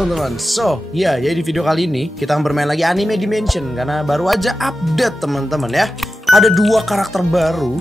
teman-teman. So, ya, jadi di video kali ini kita akan bermain lagi Anime Dimension karena baru aja update teman-teman ya. Ada dua karakter baru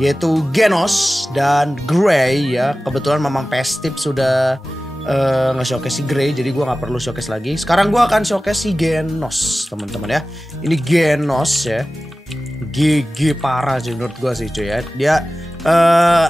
yaitu Genos dan Grey ya. Kebetulan Mamang Pestip sudah uh, nge-showcase si Grey jadi gua nggak perlu showcase lagi. Sekarang gua akan showcase si Genos, teman-teman ya. Ini Genos ya. GG parah sih menurut gua sih cuy ya. Dia uh,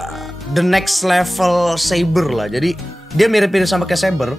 the next level Saber lah. Jadi dia mirip-mirip sama kayak Saber,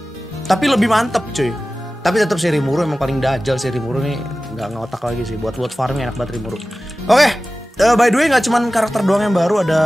tapi lebih mantep cuy. Tapi tetap si Rimuru emang paling dajal si Rimuru nih nggak ngotak lagi sih buat buat farming enak banget Rimuru. Oke, uh, by the way nggak cuman karakter doang yang baru ada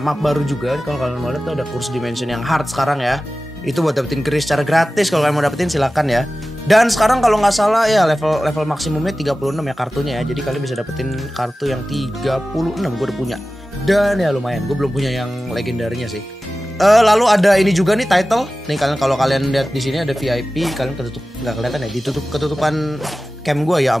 map baru juga kalau kalian mau lihat tuh ada kurs dimension yang hard sekarang ya. Itu buat dapetin keris secara gratis kalau kalian mau dapetin silakan ya. Dan sekarang kalau nggak salah ya level level maksimumnya 36 ya kartunya ya. Jadi kalian bisa dapetin kartu yang 36 gue udah punya. Dan ya lumayan, gue belum punya yang legendarinya sih. Uh, lalu ada ini juga nih title. Nih kalian kalau kalian lihat di sini ada VIP, kalian ketutup nggak kelihatan ya, ditutup ketutupan cam gue ya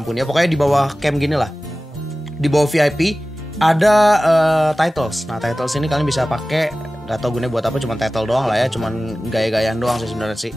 ampun ya. Pokoknya di bawah cam gini lah. Di bawah VIP ada uh, titles. Nah titles ini kalian bisa pakai nggak tahu gunanya buat apa, cuman title doang lah ya, cuman gaya-gayaan doang sih sebenarnya sih.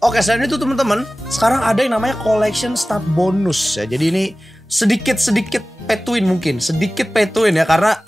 Oke, selain itu teman-teman, sekarang ada yang namanya collection stat bonus ya. Jadi ini sedikit-sedikit petuin mungkin, sedikit petuin ya karena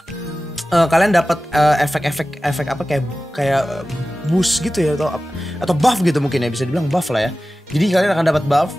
uh, kalian dapat uh, efek-efek efek apa kayak kayak boost gitu ya atau atau buff gitu mungkin ya bisa dibilang buff lah ya. Jadi kalian akan dapat buff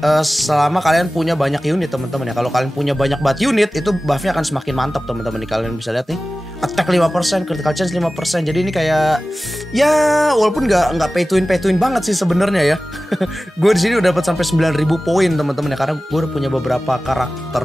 uh, selama kalian punya banyak unit teman-teman ya. Kalau kalian punya banyak banget unit itu buffnya akan semakin mantap teman-teman kalian bisa lihat nih. Attack 5%, critical chance 5%. Jadi ini kayak ya walaupun nggak nggak pay to win pay to win banget sih sebenarnya ya. gue di sini udah dapat sampai 9000 poin teman-teman ya karena gue punya beberapa karakter.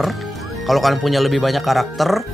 Kalau kalian punya lebih banyak karakter,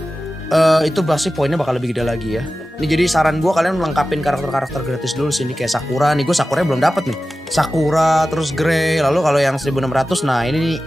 uh, itu pasti poinnya bakal lebih gede lagi ya. Ini jadi saran gue kalian lengkapin karakter-karakter gratis dulu sini kayak Sakura. Nih gue Sakura belum dapat nih. Sakura terus Grey. Lalu kalau yang 1600 nah ini nih.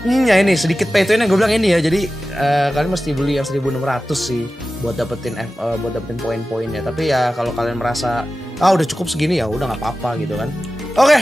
Ini ya ini sedikit pay to gue bilang ini ya. Jadi uh, kalian mesti beli yang 1600 sih buat dapetin uh, buat dapetin poin-poinnya. Tapi ya kalau kalian merasa ah udah cukup segini ya udah nggak apa-apa gitu kan. Oke okay.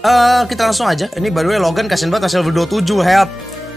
uh, kita langsung aja. Ini baru Logan kasihan banget hasil level 27 help.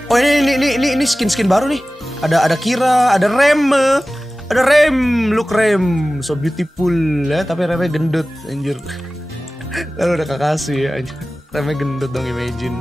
Oh ini ini ini ini, ini skin skin baru nih ada ada Kira ada Rem ada Rem look Rem so beautiful ya tapi remnya gendut anjir. Lalu udah kakasih ya anjir. Remnya gendut dong imagine.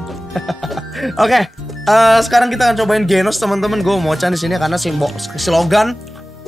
Oke okay, uh, sekarang kita akan cobain Genos teman-teman. Gue mau di sini karena simbol slogan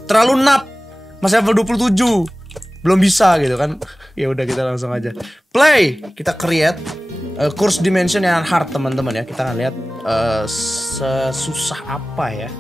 terlalu nap. Masih level 27 belum bisa gitu kan. Ya udah kita langsung aja. Play! Kita create uh, course dimension yang hard teman-teman ya. Kita akan lihat uh, sesusah apa ya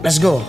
Let's go.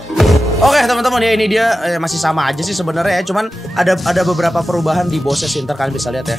Oke okay, teman-teman ya ini dia eh, masih sama aja sih sebenarnya ya cuman ada ada beberapa perubahan di bosses ntar kalian bisa lihat ya.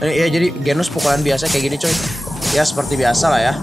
Eh, ya jadi Genus pukulan biasa kayak gini coy. Ya seperti biasa lah ya.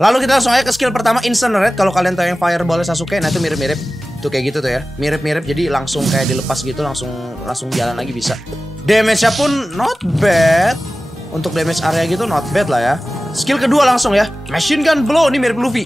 Lalu kita langsung aja ke skill pertama Incinerate kalau kalian tahu yang Fireball Sasuke nah itu mirip-mirip tuh kayak gitu tuh ya. Mirip-mirip jadi langsung kayak dilepas gitu langsung langsung jalan lagi bisa. Damage-nya pun not bad. Untuk damage area gitu not bad lah ya. Skill kedua langsung ya. Machine Gun Blow ini mirip Luffy.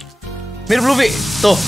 Mirip Luffy. Tuh,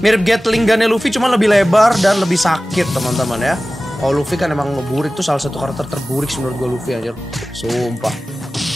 mirip Gatling gunnya Luffy cuma lebih lebar dan lebih sakit teman-teman ya. Oh Luffy kan emang ngeburik tuh salah satu karakter terburik menurut gue Luffy aja. Sumpah.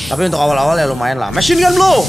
Tapi untuk awal-awal ya lumayan lah. Machine Gun Blow.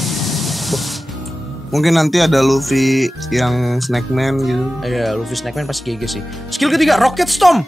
Mungkin nanti ada Luffy yang Snackman gitu. Iya, Luffy Snackman pasti GG sih. Skill ketiga Rocket Storm.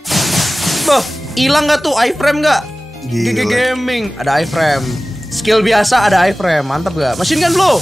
Bah, hilang gak tuh iframe gak? GG Gaming ada iframe. Skill biasa ada iframe, mantap gak? Machine Gun Blow.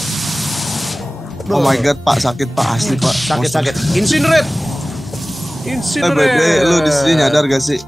Oh my god, Pak sakit Pak asli Pak. Sakit sakit. Incinerate. Incinerate. Eh, lu di sini nyadar gak sih?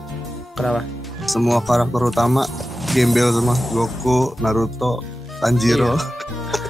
Kenapa? Semua karakter utama gembel semua Goku, Naruto, Tanjiro. Iya.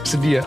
sedih ya.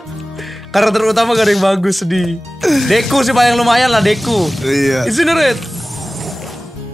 Karakter utama gak ada yang bagus sedih. Deku sih paling lumayan lah Deku. Iya. Incinerate.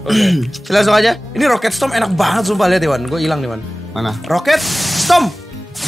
Oke, okay. langsung aja. Ini Rocket Storm enak banget sumpah lihat Iwan. Gue hilang nih, Wan. Mana? Rocket Storm.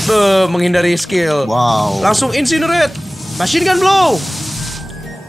Be, menghindari skill. Wow. Langsung incinerate. Machine gun blow.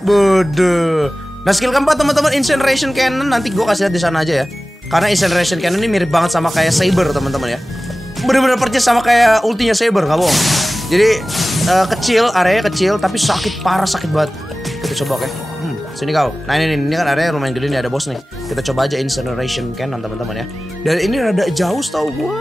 Bede. Nah skill keempat teman-teman incineration cannon nanti gue kasih lihat di sana aja ya. Karena incineration cannon ini mirip banget sama kayak saber teman-teman ya. Bener-bener persis sama kayak ultinya saber nggak bohong. Jadi uh, kecil areanya kecil tapi sakit parah sakit banget. Kita coba oke. Okay? Hmm, sini kau. Nah ini, ini, ini kan area lumayan gede nih ada bos nih. Kita coba aja incineration cannon teman-teman ya. Dan ini rada jauh tau gue.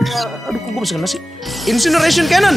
Aduh kok gue bisa kena sih. Incineration cannon.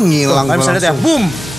Ngilang. Tuh, bisa lihat ya. Boom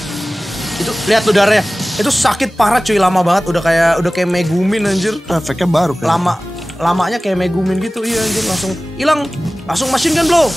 itu lihat tuh darahnya itu sakit parah cuy lama banget udah kayak udah kayak megumin anjir efeknya baru kan lama lamanya kayak megumin gitu iya anjir langsung hilang langsung machine gun blow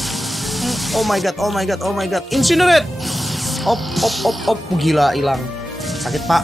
Oh my god, oh my god, oh my god. Incinerate. Op, op, op, op. Gila, hilang. Sakit pak.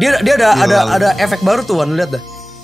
Dia dia ada Gila, ada ada efek baru tuh, Wan. lihat dah.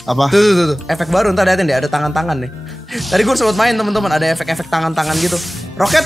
Apa? Tuh, tuh, tuh, tuh. Efek baru ntar liatin deh, ada tangan-tangan nih. Tadi gue sempat main teman-teman, ada efek-efek tangan-tangan gitu. Roket,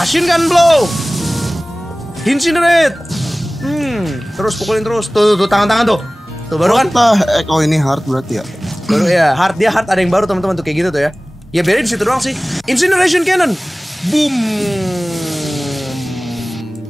machine gun blow, incinerate. Hmm, terus pukulin terus. Tuh, tuh, tuh tangan-tangan tuh. Tuh baru kan? The heck? Oh ini hard berarti ya? Baru ya, hard dia hard ada yang baru teman-teman tuh kayak gitu tuh ya. Ya beda di situ doang sih. Incineration cannon. Boom.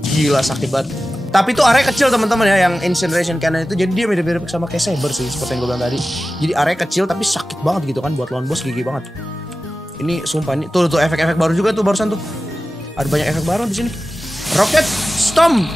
Gila sakit banget. Tapi itu area kecil teman-teman ya yang incineration cannon itu jadi dia mirip-mirip sama kayak saber sih seperti yang gue bilang tadi. Jadi area kecil tapi sakit banget gitu kan buat lawan bos gigi banget. Ini sumpah ini tuh tuh efek-efek baru juga tuh barusan tuh. Ada banyak efek baru di sini. Rocket Storm.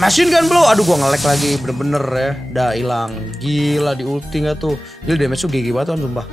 Machine gun blow. Aduh gua nge-lag lagi bener-bener ya. Dah hilang. Gila di ulti gak tuh. Gila damage tuh gigi banget kan sumpah.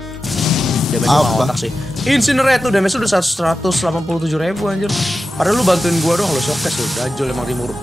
Damage Apa? otak sih. Incinerate tuh damage udah 187 ribu anjir. Padahal lu bantuin gua doang lu showcase lu. Dajol emang Rimuru.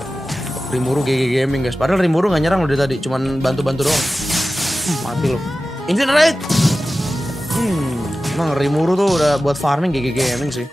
Rimuru GG Gaming guys. Padahal Rimuru gak nyerang lu dari tadi. Cuman bantu-bantu doang. Hmm, mati lu. Incinerate. Hmm, emang Rimuru tuh udah buat farming GG Gaming sih.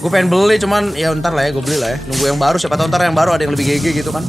Gue pengen beli cuman ya ntar lah ya gue beli lah ya. Nunggu yang baru siapa tahu ntar yang baru ada yang lebih GG gitu kan.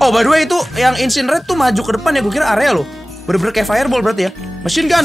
Oh by the way itu yang Incinerate tuh maju ke depan ya gue kira area loh. Bener-bener kayak fireball berarti ya. Machine gun.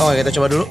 Oh kita coba dulu.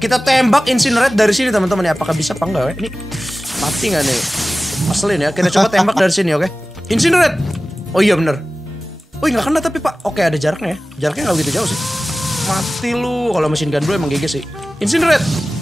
Kita tembak Incinerate dari sini teman-teman ya. Apakah bisa apa enggak ya? Ini mati nggak nih? Maselin ya. Kita coba tembak dari sini oke. Incinerate. Oh iya bener. Oh nggak kena tapi pak. Oke ada jaraknya ya. Jaraknya nggak begitu jauh sih. Mati lu. Kalau machine gun dulu emang GG sih. Incinerate.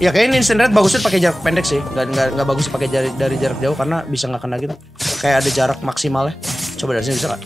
Ya kayaknya Incinerate bagusnya pakai jarak pendek sih. Nggak nggak nggak bagus pakai dari dari jarak jauh karena bisa nggak kena gitu. Kayak ada jarak maksimal ya. Coba dari sini bisa nggak?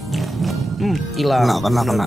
Hmm, hilang. Kena, kena, kena.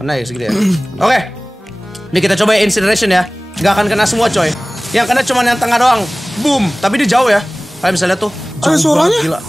Kena ya segitu ya. Oke. Ini kita coba incineration ya. Nggak akan kena semua coy. Yang kena cuma yang tengah doang. Boom. Tapi dia jauh ya. Kalian bisa lihat tuh. Ada Jauh suaranya? banget, Gila.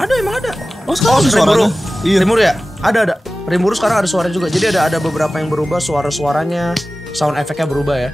Ada emang ada. Oh, sekarang ada Rimuru. suaranya? Iya. Rimuru ya? Ada ada. Rimuru sekarang ada suara juga. Jadi ada ada beberapa yang berubah suara-suaranya, sound efeknya berubah ya.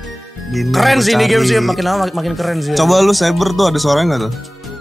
Gini, Keren gua sih ini game sih makin lama makin, keren sih. Coba lu cyber tuh ada suaranya nggak tuh?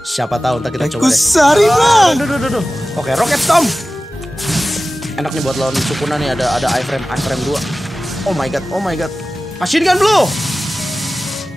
Siapa tahu ntar kita coba deh. Kusarima. Aduh, aduh, aduh, aduh. Oke, Rocket Storm. Enak nih buat lawan Sukuna nih ada ada iframe iframe 2. Oh my god, oh my god. Machine gun blue.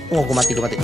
Oh, gue mati, gue mati.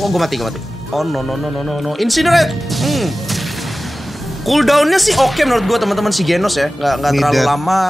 Oh, gue mati, gue mati. Oh no no no no no no. Incinerate. Hmm. Cooldownnya sih oke menurut gue teman-teman si Genos ya. Nggak nggak terlalu lama,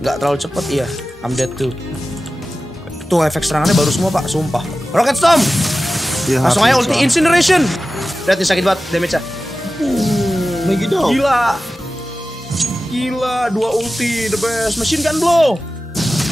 nggak terlalu cepet. Iya, I'm dead too. Tuh efek serangannya baru semua pak, sumpah. Rocket Storm. Iya, Langsung aja ulti incineration. Lihat nih sakit banget damage-nya. Dong. Gila. Gila, dua ulti, the best. Machine gun blow.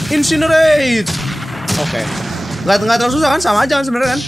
Incinerate. Oke. Nggak, nggak terlalu susah kan, sama aja kan sebenarnya kan.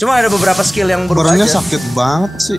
Cuma ada beberapa skill yang berubah Barunya aja. sakit banget sih.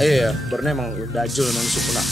Iya, burn emang dajul emang Sukuna.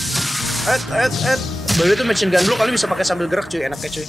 Et, et, et. Baru itu machine gun blow kali bisa pakai sambil gerak cuy, enaknya cuy.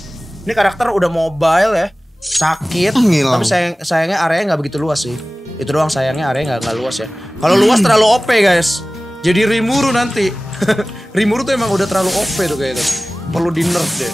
Ini karakter udah mobile ya, sakit, Ngilang. tapi sayang, sayangnya areanya nggak begitu luas sih. Itu doang sayangnya areanya nggak nggak luas ya. Kalau luas terlalu OP guys. Jadi Rimuru nanti. Rimuru tuh emang udah terlalu OP tuh kayaknya. Perlu di nerf deh.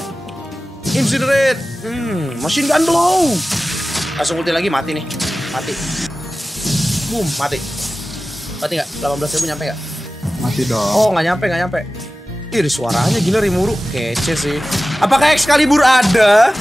Incinerate. Hmm, machine gun blow. Langsung ulti lagi mati nih. Mati. Boom, mati. Mati nggak? 18 ribu nyampe nggak? Mati dong. Oh nggak nyampe nggak nyampe. Ih suaranya gila Rimuru kece sih. Apakah Excalibur ada?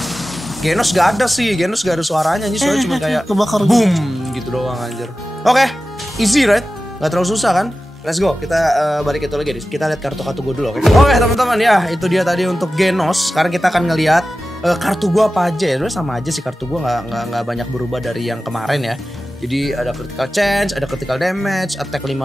Genos gak ada sih. Genos gak ada suaranya. Ini suaranya cuma kayak kebakar boom gitu doang anjir. Oke, easy right? Gak terlalu susah kan? Let's go. Kita eh, balik itu lagi. Dis. Kita lihat kartu-kartu gue dulu. Oke, Oke, teman-teman ya, itu dia tadi untuk Genos. Sekarang kita akan ngelihat eh, kartu gue apa aja ya. Sebenarnya sama aja sih kartu gue nggak nggak nggak banyak berubah dari yang kemarin ya. Jadi ada critical chance, ada critical damage, attack 5%,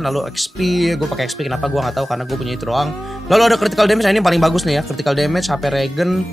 lalu XP. Gue pakai XP kenapa gue nggak tahu karena gue punya itu doang. Lalu ada critical damage, nah ini yang paling bagus nih ya. Critical damage, HP regen,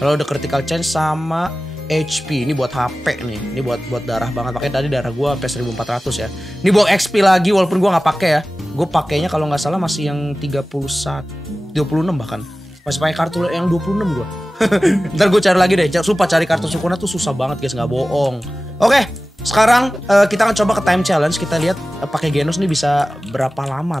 lalu ada critical chance sama HP. Ini buat HP nih. Ini buat buat darah banget. Makanya tadi darah gue sampai 1400 ya. Ini buat XP lagi walaupun gue nggak pakai ya. Gue pakainya kalau nggak salah masih yang 31 26 bahkan. Masih pakai kartu yang 26 gue. Ntar gue cari lagi deh. Sumpah cari kartu Sukuna tuh susah banget guys, nggak bohong. Oke, sekarang eh, kita akan coba ke time challenge. Kita lihat eh, pakai Genos nih bisa berapa lama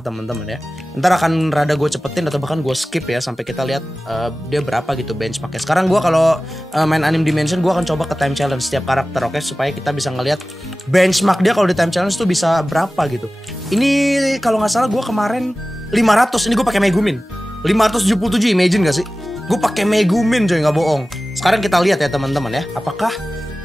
teman-teman ya. Ntar akan rada gue cepetin atau bahkan gue skip ya sampai kita lihat eh, dia berapa gitu benchmarknya. Sekarang gue kalau eh, main Anim Dimension gue akan coba ke time challenge setiap karakter oke supaya kita bisa ngelihat benchmark dia kalau di time challenge tuh bisa berapa gitu. Ini kalau nggak salah gue kemarin 500 ini gue pakai Megumin. 577 imagine gak sih? Gue pakai Megumin coy nggak bohong. Sekarang kita lihat ya teman-teman ya, apakah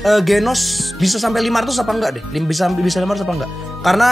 eh, Genos bisa sampai 500 apa enggak deh? Bisa bisa 500 apa enggak? Karena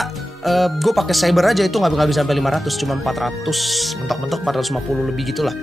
gue pakai Cyber aja itu nggak bisa sampai 500, cuma 400, mentok-mentok 450 lebih gitulah.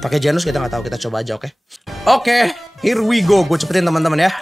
Pakai Genos kita nggak tahu, kita coba aja, oke? Oke, here we go. Gue cepetin teman-teman ya.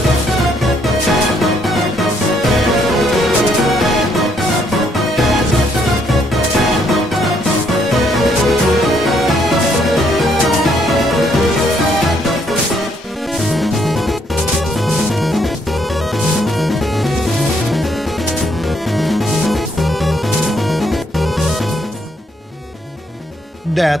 Dead,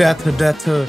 dead, dead. Dua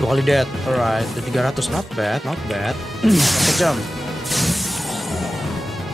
uh, kali dead. Alright, 300 not bad, not bad. Pakai jam.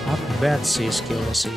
Not bad sih skillnya sih.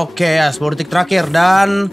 Oke ya, sportik terakhir dan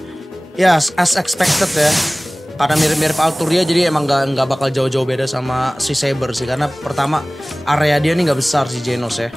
ya as expected ya. Karena mirip-mirip Alturia jadi emang nggak nggak bakal jauh-jauh beda sama si Saber sih karena pertama area dia ini nggak besar si Genos ya.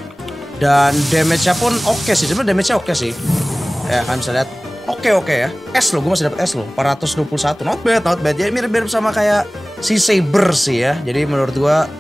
Dan damage-nya pun oke sih, sebenarnya damage-nya oke sih. Ya kan bisa lihat oke oke ya. S loh, gue masih dapat S loh, 421. Not bad, not bad. Jadi mirip-mirip sama kayak si Saber sih ya. Jadi menurut gua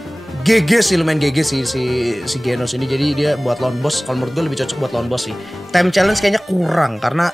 GG sih lumayan GG sih si si Genos ini. Jadi dia buat lawan boss kalau menurut gue lebih cocok buat lawan boss sih. Time challenge kayaknya kurang karena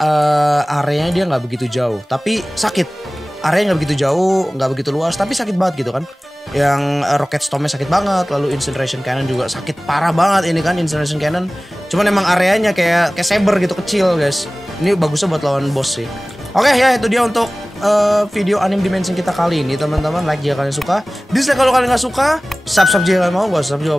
eh areanya dia nggak begitu jauh. Tapi sakit. Areanya nggak begitu jauh nggak begitu luas tapi sakit banget gitu kan. Yang eh, rocket stormnya sakit banget lalu incineration cannon juga sakit parah banget ini kan incineration cannon. Cuman emang areanya kayak kayak saber gitu kecil guys. Ini bagusnya buat lawan boss sih. Oke ya itu dia untuk uh, video anime dimension kita kali ini teman-teman. Like jika kalian suka. Dislike kalau kalian nggak suka. Subscribe jika kalian mau. Gak subscribe juga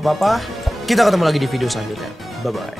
apa apa kita ketemu lagi di video selanjutnya. Bye bye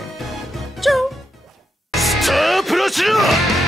ciao